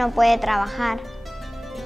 no puede trabajar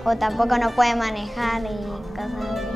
o tampoco no puede manejar y cosas así.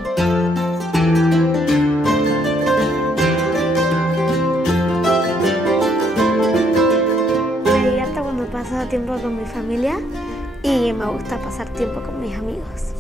Me divierto cuando paso tiempo con mi familia y me gusta pasar tiempo con mis amigos.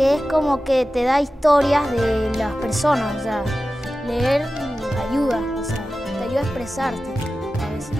Porque es como que te da historias de las personas, o sea, leer ayuda, o sea, te ayuda a expresarte a veces.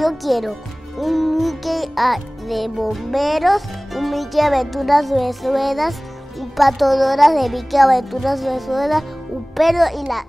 Yo quiero un Mickey ah, de bomberos, un Mickey aventuras de ruedas, un pato Dora de Mickey aventuras de ruedas, un perro y la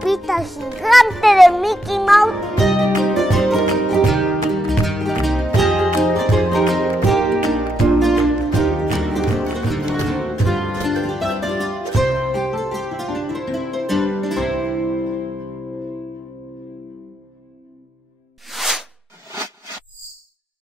pita gigante de Mickey Mouse.